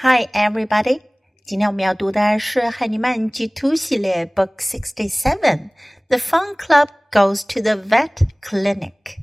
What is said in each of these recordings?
Hi, everybody. 今天我们要读的是海尼曼 G2 系列 Book Sixty Seven. The Fun Club goes to the vet clinic.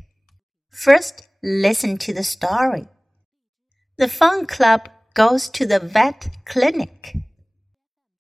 First, listen to the story. The Fun Club goes to the vet clinic.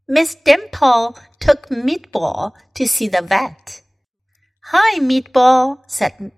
Miss Dimple took Meatball to see the vet. Hi, Meatball, said,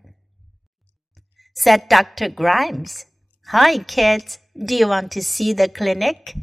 said Dr. Grimes. Hi, kids. Do you want to see the clinic?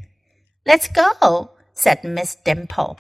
Let's go, said Miss Dimple.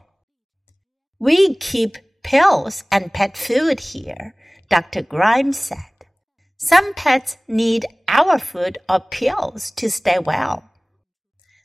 We keep pills and pet food here, Dr. Grimes said. Some pets need our food or pills to stay well.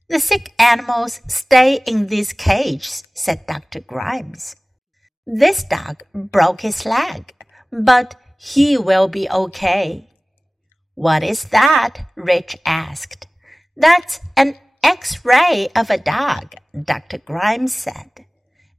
The sick animals stay in these cages, said Dr. Grimes. This dog broke his leg, but he will be okay. What is that? Rich asked. That's an X-ray of a dog, Dr. Grimes said.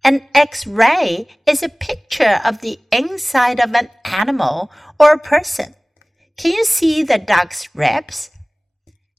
An X-ray is a picture of the inside of an animal or a person. Can you see the dog's ribs?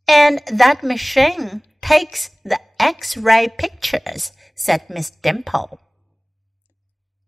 And that machine takes the X-ray pictures, said Miss Dimple.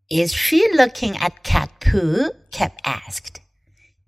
Is she looking at cat poo? Cap asked.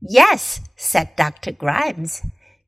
Yes, said Dr. Grimes.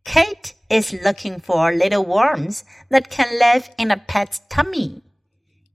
Kate is looking for little worms that can live in a pet's tummy.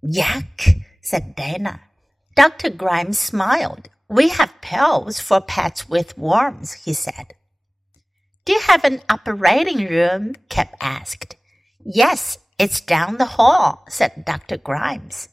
Yuck, said Dana. Dr. Grimes smiled. We have pills for pets with worms, he said. Do you have an operating room? Cap asked. Yes, it's down the hall, said Dr. Grimes.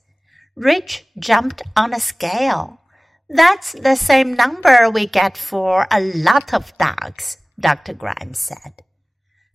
Rich jumped on a scale. That's the same number we get for a lot of dogs, Dr. Grimes said.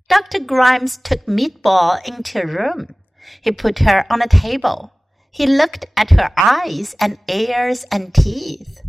Dr. Grimes took Meatball into a room. He put her on a table. He looked at her eyes and ears and teeth.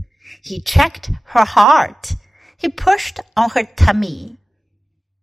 He checked her heart. He pushed on her tummy.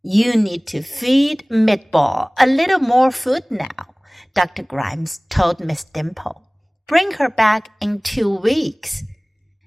You need to feed Meatball a little more food now, Dr. Grimes told Miss Dimple. Bring her back in two weeks.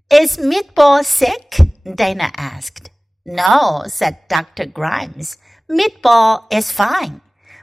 Is Meatball sick? Dana asked. No, said Dr. Grimes. Meatball is fine,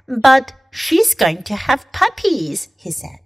but she's going to have puppies, he said.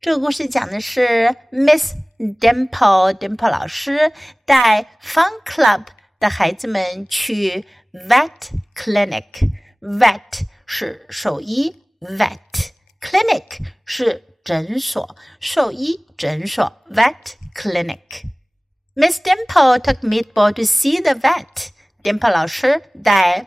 这个故事讲的是 Miss Dimple Dimple 老师带 Fun Club 的孩子们去 Vet Clinic。Vet 是兽医，Vet Clinic 是 诊所，兽医诊所，Vet Clinic。Miss Dimple took Meatball to see the vet. Dimple 老师带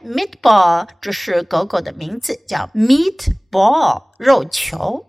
Meatball，这是狗狗的名字，叫 Meatball 肉球。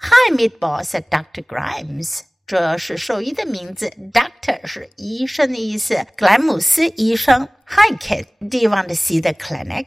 Hi, Meatball said Dr. Grimes. 这是兽医的名字，Doctor 是医生的意思，格莱姆斯医生。Hi, kid. Do you want to see the clinic?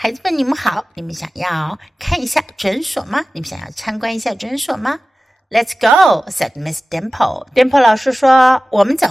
孩子们，你们好，你们想要看一下诊所吗？你们想要参观一下诊所吗？Let's go, said Miss Dimple. Dimple 老师说：“我们走。”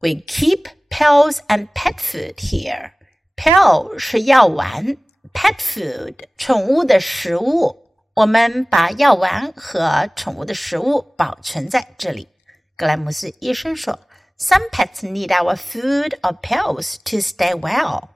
We keep pills and pet food here. Pill 是药丸，pet food 宠物的食物。我们把药丸和宠物的食物保存在这里。格莱姆斯医生说：“Some pets need our food or pills to stay well。”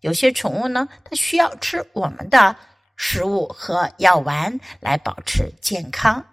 有些宠物呢，它需要吃我们的食物和药丸来保持健康。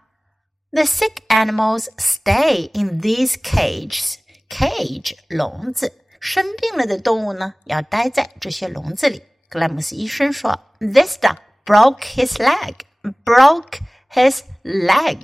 The sick animals stay in these cages. Cage 笼子，生病了的动物呢，要待在这些笼子里。格莱姆斯医生说：“This dog broke his leg.” broke his leg，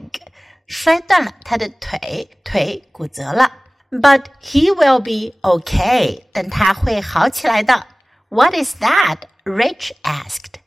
摔断了他的腿，腿骨折了。But he will be okay，但他会好起来的。What is that? Rich asked。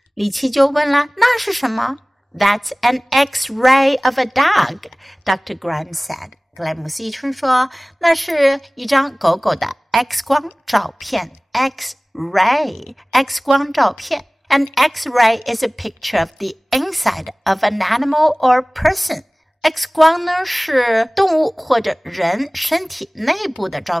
李奇就问了，那是什么？That's an X-ray of a dog. Dr. Grant said. 格莱姆斯医生说，那是一张狗狗的 X 光照片，X-ray，X 光照片。an X-ray is a picture of the inside of an animal or person. X 光呢是动物或者人身体内部的照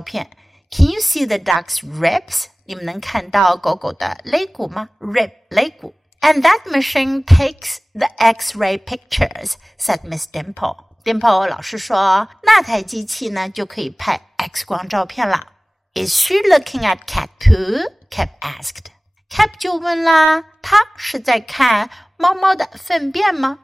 片。 Can you see the dog's ribs？你们能看到狗狗的肋骨吗？rib 肋骨。And that machine takes the X-ray pictures," said Miss Dimple. Dimple 老师说，那台机器呢就可以拍 X 光照片了。Is she looking at cat poo? Cap asked. Cap 就问啦 他是在看猫猫的粪便吗？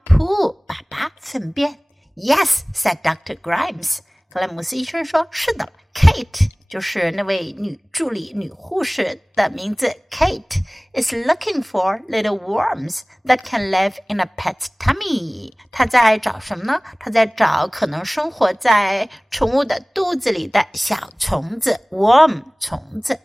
Poo，爸爸粪便。Yes, said Dr. Grimes. 格莱姆斯医生说：“是的。” Kate 就是那位女助理、女护士的名字。Kate is looking for little worms that can live in a pet's tummy。她在找什么呢？她在找可能生活在宠物的肚子里的小虫子，worm 虫子。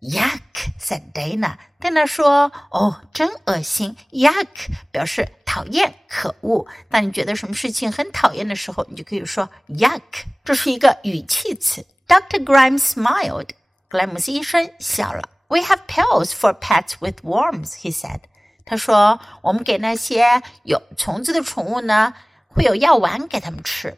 Yuck said Dana。Dana 说：“哦，真恶心。”Yuck 表示讨厌、可恶。当你觉得什么事情很讨厌的时候，你就可以说 Yuck。这是一个语气词。Dr. Grimes smiled. 格莱姆斯医生笑了。We have pills for pets with worms, he said. 他说，我们给那些有虫子的宠物呢，会有药丸给他们吃。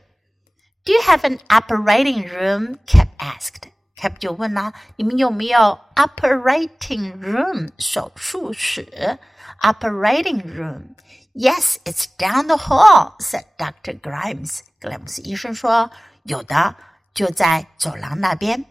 Do you have an operating room? Cap asked. Cap 就问啦，你们有没有 operating room 手术室？Operating room. Yes, it's down the hall, said Dr. Grimes. 格莱姆斯医生说，有的。 就在走廊那边。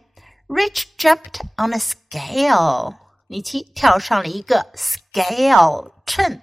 Rich jumped on a scale。李奇跳上了一个 scale 秤。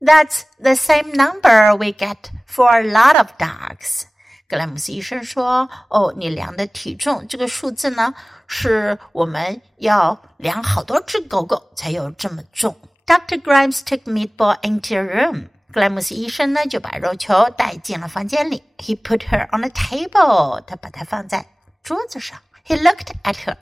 That's the same number we get for a lot of dogs。格莱姆斯医生说：“哦，你量的体重这个数字呢，是我们要量好多只狗狗才有这么重。” Dr. Grimes took Meatball into a room. 格莱姆斯医生呢就把肉球带进了房间里。He put her on a table，他把她放在桌子上。He looked at her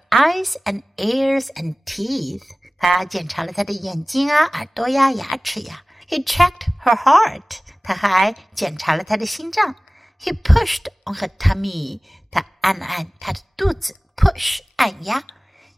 eyes and ears and teeth，他检查了她的眼睛啊、耳朵呀、牙齿呀。He checked her heart，他还检查了她的心脏。He pushed on her tummy，他按了按她的肚子。Push，按压。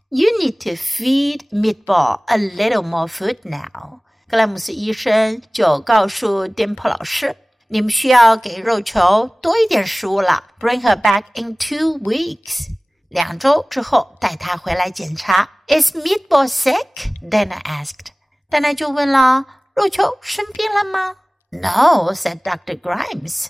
You need to feed Meatball a little more food now。 格莱姆斯医生就告诉店铺老师：“你们需要给肉球多一点食物了。Bring her back in two weeks，两周之后带她回来检查。”Is Meatball sick？Dana asked。丹娜就问了：“肉球生病了吗？”No，said Dr. Grimes。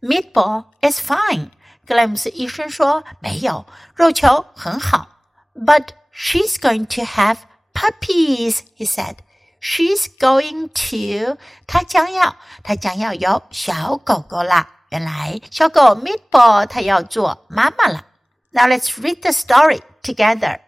Meatball is fine。格莱姆斯医生说：“没有，肉球很好。”But she's going to have puppies，he said。She's going to，她将要，她将要有小狗狗啦。原来小狗 Meatball 它要做妈妈了。Now let's read the story together.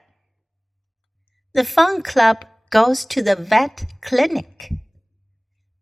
The Fun Club goes to the vet clinic.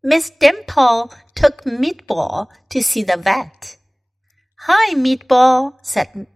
Miss Dimple took Meatball to see the vet. Hi, Meatball, said,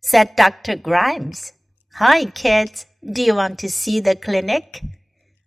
said Dr. Grimes. Hi, kids. Do you want to see the clinic?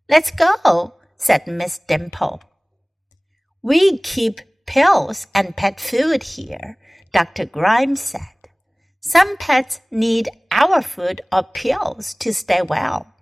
Let's go, said Miss Dimple. We keep pills and pet food here, Dr. Grimes said. Some pets need our food or pills to stay well.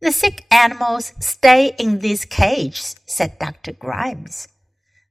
The sick animals stay in these cages, said Dr. Grimes.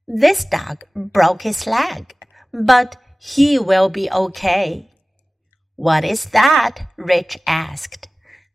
This dog broke his leg, but he will be okay. What is that? Rich asked.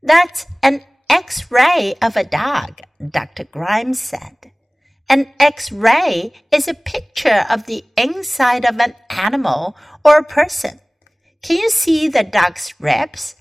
That's an X-ray of a dog, Dr. Grimes said. An X-ray is a picture of the inside of an animal or a person. Can you see the dog's ribs?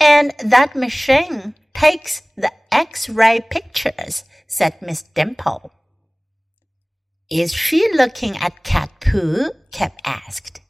And that machine takes the X-ray pictures, said Miss Dimple. Is she looking at cat poo? Cap asked.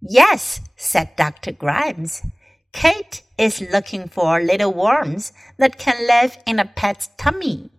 Yes, said Dr. Grimes. Kate is looking for little worms that can live in a pet's tummy.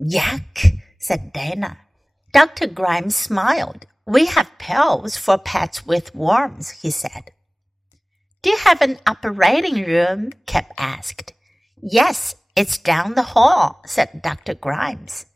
Yuck, said Dana. Dr. Grimes smiled. We have pills for pets with worms, he said. Do you have an operating room? Cap asked. Yes, it's down the hall, said Dr. Grimes.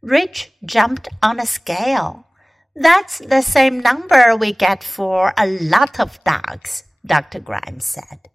Rich jumped on a scale. That's the same number we get for a lot of dogs, Dr. Grimes said.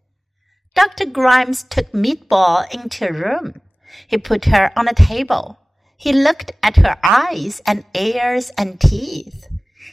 Dr. Grimes took Meatball into a room. He put her on a table. He looked at her eyes and ears and teeth.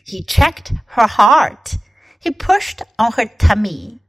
He checked her heart. He pushed on her tummy.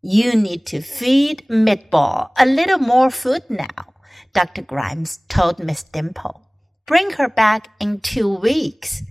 You need to feed Meatball a little more food now, Dr. Grimes told Miss Dimple. Bring her back in two weeks.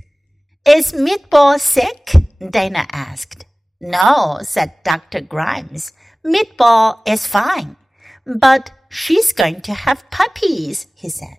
Is Meatball sick? Dana asked. No, said Dr. Grimes. Meatball is fine. but she's going to have puppies, he said.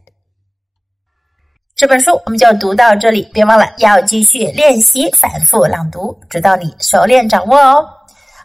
这本书我们就读到这里，别忘了要继续练习反复朗读，直到你熟练掌握哦。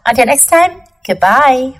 Until next time, goodbye.